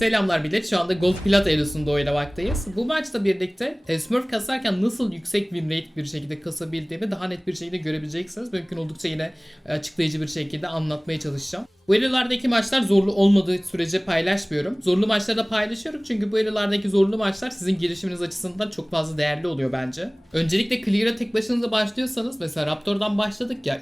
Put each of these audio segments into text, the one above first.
Selamlar millet. Şu anda Gold Plat Elosu'nda oynamaktayız. Bu maçta birlikte Smurf kasarken nasıl yüksek win rate bir şekilde kasabildiğimi daha net bir şekilde görebileceksiniz. Mümkün oldukça yine e, açıklayıcı bir şekilde anlatmaya çalışacağım. Bu elolardaki maçlar zorlu olmadığı sürece paylaşmıyorum. Zorlu maçları da paylaşıyorum çünkü bu elolardaki zorlu maçlar sizin gelişiminiz açısından çok fazla değerli oluyor bence. Öncelikle clear'a tek başınıza başlıyorsanız mesela Raptor'dan başladık ya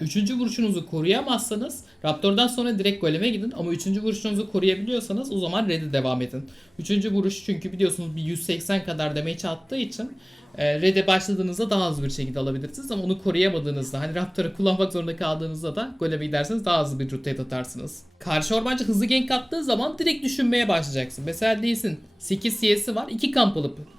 3. vuruşunuzu koruyamazsanız Raptor'dan sonra direkt goleme gidin ama 3. vuruşunuzu koruyabiliyorsanız o zaman red'e devam edin. 3. vuruş çünkü biliyorsunuz bir 180 kadar damage attığı için e, red'e başladığınızda daha hızlı bir şekilde alabilirsiniz ama onu koruyamadığınızda hani Raptor'ı kullanmak zorunda kaldığınızda da goleme giderseniz daha hızlı bir rotate atarsınız. Karşı ormancı hızlı gank attığı zaman direkt düşünmeye başlayacaksın. Mesela Lee'sin 8 CS'i var 2 kamp alıp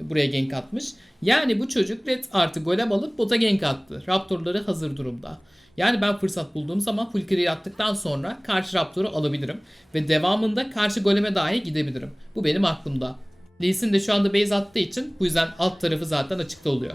buraya gank atmış. Yani bu çocuk red artı golem alıp bota gank attı. Raptorları hazır durumda. Yani ben fırsat bulduğum zaman full clear attıktan sonra karşı Raptor'u alabilirim. Ve devamında karşı goleme dahi gidebilirim. Bu benim aklımda. Lee Sin de şu anda base attığı için bu yüzden alt tarafı zaten açıkta oluyor.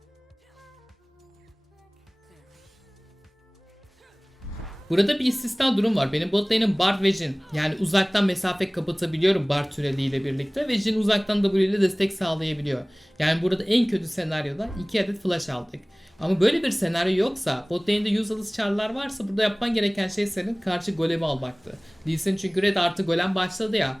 Burada bir istisna durum var. Benim bot lane'im Bard ve Jhin. Yani uzaktan mesafe kapatabiliyorum Bard türeliyle birlikte ve Jhin uzaktan W ile destek sağlayabiliyor. Yani burada en kötü senaryoda 2 adet flash aldık. Ama böyle bir senaryo yoksa bot lane'de useless char'lar varsa burada yapman gereken şey senin karşı golemi almaktı. Lee Sin çünkü red artı golem başladı ya.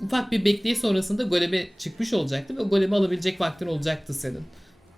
Ufak bir bekleyiş sonrasında goleme çıkmış olacaktı ve o golemi alabilecek vaktin olacaktı senin.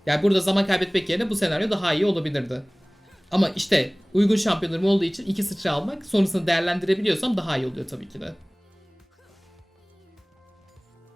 Yani burada zaman kaybetmek yerine bu senaryo daha iyi olabilirdi. Ama işte uygun şampiyonlarım olduğu için iki sıçra almak sonrasını değerlendirebiliyorsam daha iyi oluyor tabii ki de.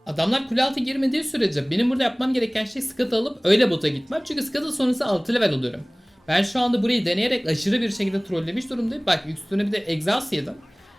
Adamlar kule altı girmediği sürece benim burada yapmam gereken şey Skat'ı alıp öyle bota gitmem. Çünkü Skat'ı sonrası 6 level oluyorum. Ben şu anda burayı deneyerek aşırı bir şekilde trollemiş durumdayım. Bak üstüne bir de exhaust yedim.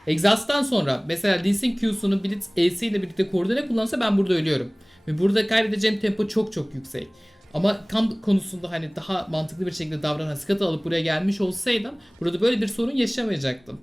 Exhaust'tan sonra mesela Lee Sin Q'sunu Blitz E'si ile birlikte koordine kullansa ben burada ölüyorum. Ve burada kaybedeceğim tempo çok çok yüksek. Ama kamp konusunda hani daha mantıklı bir şekilde davranan Skat'ı alıp buraya gelmiş olsaydım burada böyle bir sorun yaşamayacaktım.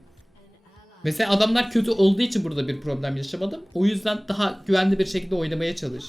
Mesela adamlar kötü olduğu için burada bir problem yaşamadım. O yüzden daha güvenli bir şekilde oynamaya çalış.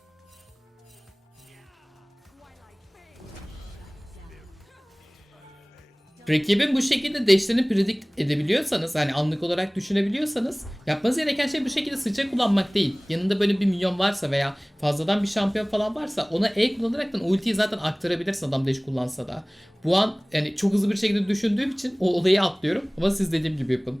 Rakibin bu şekilde deşlerini predict edebiliyorsanız hani anlık olarak düşünebiliyorsanız yapmanız gereken şey bu şekilde sıçra kullanmak değil. Yanında böyle bir milyon varsa veya fazladan bir şampiyon falan varsa ona E kullanaraktan ultiyi zaten aktarabilirsin adam deş kullansa da. Bu an yani çok hızlı bir şekilde düşündüğüm için o olayı atlıyorum ama siz dediğim gibi yapın.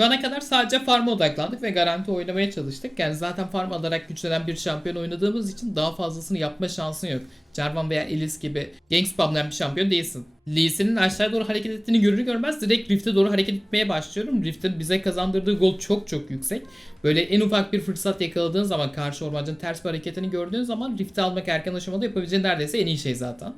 Şu ana kadar sadece farm'a odaklandık ve garanti oynamaya çalıştık. Yani zaten farm alarak güçlenen bir şampiyon oynadığımız için daha fazlasını yapma şansın yok. Jarvan veya Elis gibi gank spamlayan bir şampiyon değilsin. Lee Sin'in aşağıya doğru hareket ettiğini görür görmez direkt Rift'e doğru hareket etmeye başlıyorum. Rift'in bize kazandırdığı gol çok çok yüksek. Böyle en ufak bir fırsat yakaladığın zaman karşı ormancının ters bir hareketini gördüğün zaman Rift'i almak erken aşamada yapabileceğin neredeyse en iyi şey zaten.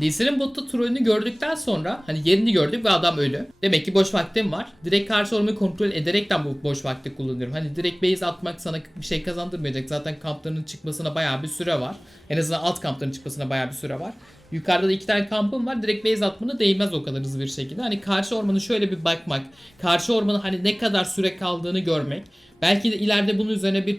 Lee Sin'in botta trollünü gördükten sonra hani yerini gördük ve adam ölü. Demek ki boş vaktim var. Direkt karşı ormanı kontrol ederekten bu boş vakti kullanıyorum. Hani direkt base atmak sana bir şey kazandırmayacak. Zaten kamplarının çıkmasına bayağı bir süre var. En azından alt kampların çıkmasına bayağı bir süre var. Yukarıda da iki tane kampım var. Direkt base atmana değmez o kadar hızlı bir şekilde. Hani karşı ormanı şöyle bir bakmak. Karşı ormanı hani ne kadar süre kaldığını görmek. Belki de ileride bunun üzerine bir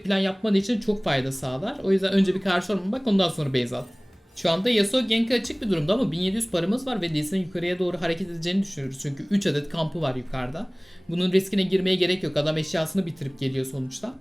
plan yapman için çok fayda sağlar. O yüzden önce bir karşı ormanı bak ondan sonra base at. Şu anda Yasuo Genk'e açık bir durumda ama 1700 paramız var ve Lee'sin yukarıya doğru hareket edeceğini düşünüyoruz. Çünkü 3 adet kampı var yukarıda. Bunun riskine girmeye gerek yok. Adam eşyasını bitirip geliyor sonuçta.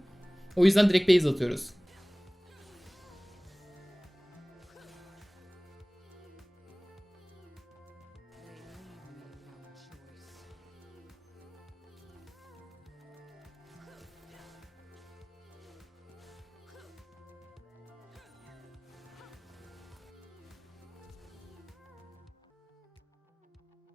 O yüzden direkt base atıyoruz.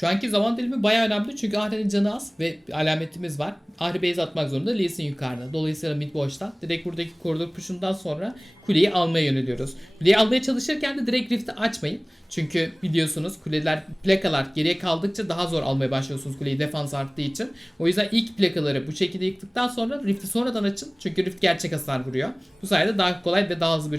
Şu anki zaman dilimi bayağı önemli çünkü Ahri'nin canı az ve alametimiz var. Ahri base atmak zorunda. Lee Sin yukarıda. Dolayısıyla mid boşta. Direkt buradaki koridor push'undan sonra kuleyi almaya yöneliyoruz. Kuleyi almaya çalışırken de direkt rift'i açmayın. Çünkü biliyorsunuz kuleler plakalar geriye kaldıkça daha zor almaya başlıyorsunuz kuleyi defans arttığı için. O yüzden ilk plakaları bu şekilde yıktıktan sonra rift'i sonradan açın. Çünkü rift gerçek hasar vuruyor. Bu sayede daha kolay ve daha hızlı bir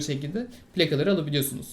şekilde plakaları alabiliyorsunuz.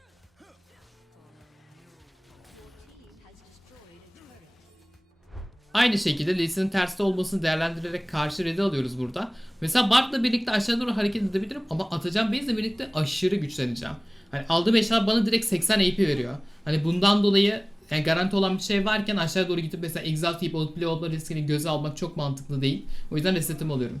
Aynı şekilde Lee'sinin terste olmasını değerlendirerek karşı red'i alıyoruz burada. Mesela Bart'la birlikte aşağı doğru hareket edebilirim ama atacağım base'le birlikte aşırı güçleneceğim. Hani aldığım eşya bana direkt 80 AP veriyor. Hani bundan dolayı yani garanti olan bir şey varken aşağı doğru gidip mesela exalt yiyip alıp play olma riskini göze almak çok mantıklı değil. O yüzden resetim alıyorum.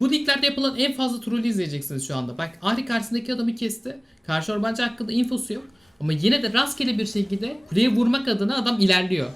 Bu liglerde yapılan en fazla trollü izleyeceksiniz şu anda. Bak Ahri karşısındaki adamı kesti. Karşı ormancı hakkında infosu yok. Ama yine de rastgele bir şekilde kuleye vurmak adına adam ilerliyor.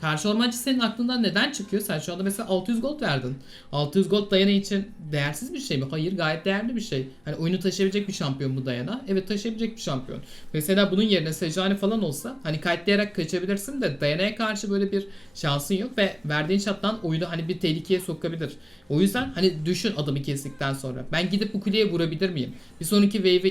Karşı ormancı senin aklından neden çıkıyor? Sen şu anda mesela 600 gold verdin. 600 gold Dayana için değersiz bir şey mi? Hayır gayet değerli bir şey. Hani oyunu taşıyabilecek bir şampiyon bu Dayana. Evet taşıyabilecek bir şampiyon. Mesela bunun yerine Sejani falan olsa hani kayıtlayarak kaçabilirsin de Dayana'ya karşı böyle bir şansın yok ve verdiğin şattan oyunu hani bir tehlikeye sokabilir. O yüzden hani düşün adamı kestikten sonra. Ben gidip bu kuleye vurabilir miyim? Bir sonraki wave'e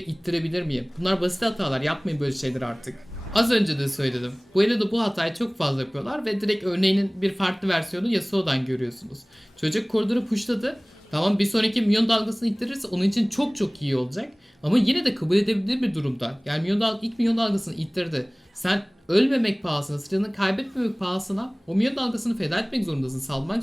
ittirebilir miyim? Bunlar basit hatalar. Yapmayın böyle şeyler artık. Az önce de söyledim. Bu de bu hatayı çok fazla yapıyorlar ve direkt örneğinin bir farklı versiyonu Yasuo'dan görüyorsunuz. Çocuk koridoru pushladı. Tamam bir sonraki milyon dalgasını ittirirse onun için çok çok iyi olacak. Ama yine de kabul edebilir bir durumda. Yani milyon dal ilk milyon dalgasını ittirdi. Sen ölmemek pahasına, sıçranı kaybetmemek pahasına o milyon dalgasını feda etmek zorundasın, salmak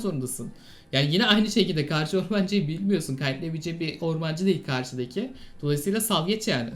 zorundasın. Yani yine aynı şekilde karşı ormancıyı bilmiyorsun. Kayıtlayabileceğin bir ormancı değil karşıdaki. Dolayısıyla sal geç yani.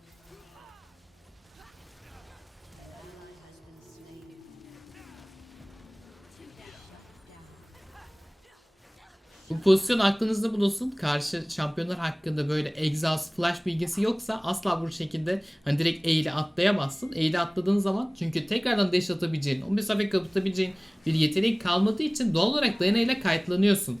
Bu pozisyon aklınızda bulunsun. Karşı şampiyonlar hakkında böyle exhaust flash bilgisi yoksa asla bu şekilde hani direkt E ile atlayamazsın. E ile atladığın zaman çünkü tekrardan dash atabileceğin, o mesafe kapatabileceğin bir yeteneğin kalmadığı için doğal olarak dayanayla kayıtlanıyorsun.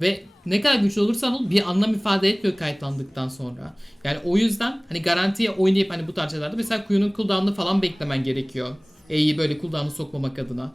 Ve ne kadar güçlü olursan ol bir anlam ifade etmiyor kayıtlandıktan sonra. Yani o yüzden hani garantiye oynayıp hani bu tarz şeylerde mesela Q'nun cooldown'ını falan beklemen gerekiyor. E'yi böyle cooldown'ı sokmamak adına.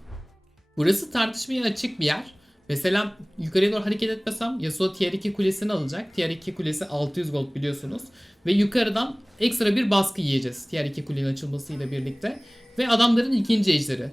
Burası tartışmaya açık bir yer. Mesela yukarıya doğru hareket etmesem Yasuo tier 2 kulesini alacak. Tier 2 kulesi 600 gold biliyorsunuz. Ve yukarıdan ekstra bir baskı yiyeceğiz. Tier 2 kulenin açılmasıyla birlikte. Ve adamların ikinci ejderi.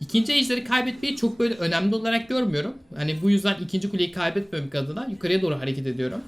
İkinci ejderi kaybetmeyi çok böyle önemli olarak görmüyorum. Hani bu yüzden ikinci kuleyi kaybetmemek adına yukarıya doğru hareket ediyorum.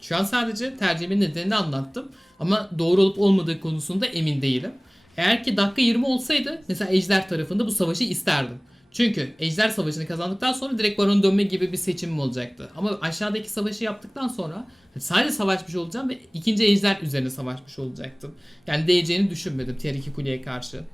Şu an sadece tercihimin nedenini anlattım. Ama doğru olup olmadığı konusunda emin değilim. Eğer ki dakika 20 olsaydı mesela Ejder tarafında bu savaşı isterdim. Çünkü Ejder Savaşı'nı kazandıktan sonra direkt Baron dönme gibi bir seçimim olacaktı. Ama aşağıdaki savaşı yaptıktan sonra sadece savaşmış olacağım ve ikinci Ejder üzerine savaşmış olacaktım. Yani değeceğini düşünmedim Tier 2 kuleye karşı.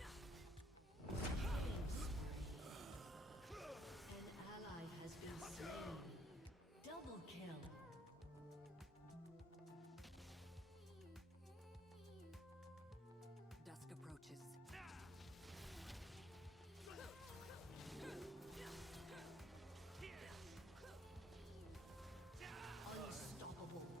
Unstoppable.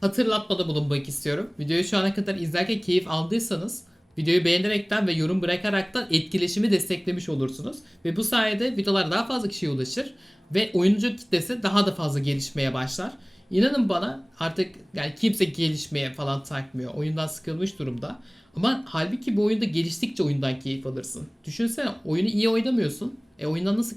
hatırlatmada bulunmak istiyorum. Videoyu şu ana kadar izlerken keyif aldıysanız videoyu beğenerekten ve yorum bırakaraktan etkileşimi desteklemiş olursunuz. Ve bu sayede videolar daha fazla kişiye ulaşır ve oyuncu kitlesi daha da fazla gelişmeye başlar. İnanın bana artık yani kimse gelişmeye falan takmıyor. Oyundan sıkılmış durumda. Ama halbuki bu oyunda geliştikçe oyundan keyif alırsın. Düşünsene oyunu iyi oynamıyorsun. E oyundan nasıl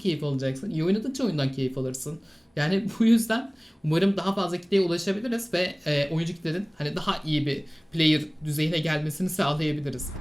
keyif alacaksın? İyi oynadıkça oyundan keyif alırsın. Yani bu yüzden umarım daha fazla kitleye ulaşabiliriz ve e, oyuncu kitlenin hani daha iyi bir player düzeyine gelmesini sağlayabiliriz.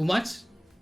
Bu maç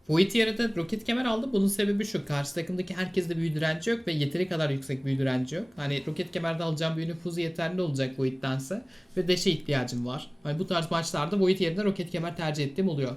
Void yerine roket kemer aldı. Bunun sebebi şu. Karşı takımdaki herkeste büyü direnci yok ve yeteri kadar yüksek büyü direnci yok. Hani roket kemerde alacağım büyü nüfuzu yeterli olacak Void'dense. Ve deşe ihtiyacım var. Hani bu tarz maçlarda Void yerine roket kemer tercih ettiğim oluyor.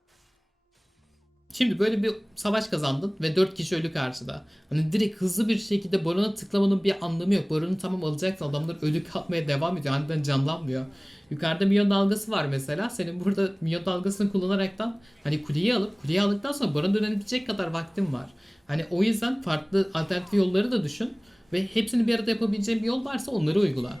Şimdi böyle bir savaş kazandın ve 4 kişi ölü karşıda. Hani direkt hızlı bir şekilde barona tıklamanın bir anlamı yok. Baronu tamam alacaksın adamlar ölü kalmaya devam ediyor. Aniden canlanmıyor. Yukarıda milyon dalgası var mesela. Senin burada milyon dalgasını kullanaraktan hani kuleyi alıp kuleyi aldıktan sonra barona dönebilecek kadar vaktin var. Hani o yüzden farklı alternatif yolları da düşün. Ve hepsini bir arada yapabileceğin bir yol varsa onları uygula.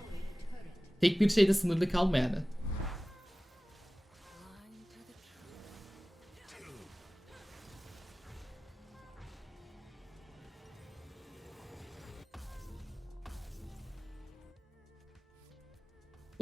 Tek bir şeyde sınırlı kalma yani.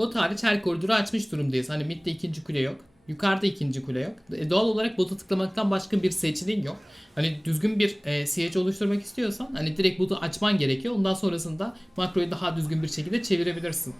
Bot hariç her koridoru açmış durumdayız. Hani midde ikinci kule yok. Yukarıda ikinci kule yok. E, doğal olarak botu tıklamaktan başka bir seçeneğin yok. Hani düzgün bir e, CH oluşturmak istiyorsan hani direkt botu açman gerekiyor. Ondan sonrasında makroyu daha düzgün bir şekilde çevirebilirsin.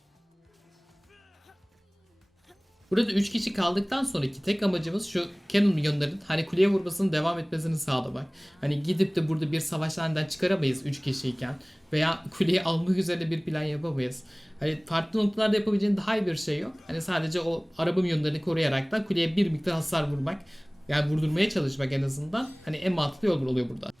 Burada 3 kişi kaldıktan sonraki tek amacımız şu Canon milyonların hani kuleye vurmasının devam etmesini sağlamak. Hani gidip de burada bir savaş halinden çıkaramayız 3 kişiyken. Veya kuleyi almak üzere bir plan yapamayız. Hani farklı noktalarda yapabileceğin daha iyi bir şey yok. Hani sadece o araba milyonlarını koruyarak da kuleye bir miktar hasar vurmak. Yani vurdurmaya çalışmak en azından. Hani en mantıklı yol oluyor burada.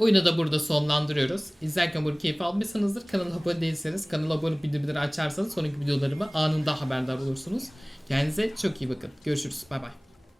Oyunu da burada sonlandırıyoruz. İzlerken bu keyif almışsınızdır. Kanala abone değilseniz kanala abone bildirimleri açarsanız sonraki videolarımı anında haberdar olursunuz. Kendinize çok iyi bakın. Görüşürüz. Bay bay.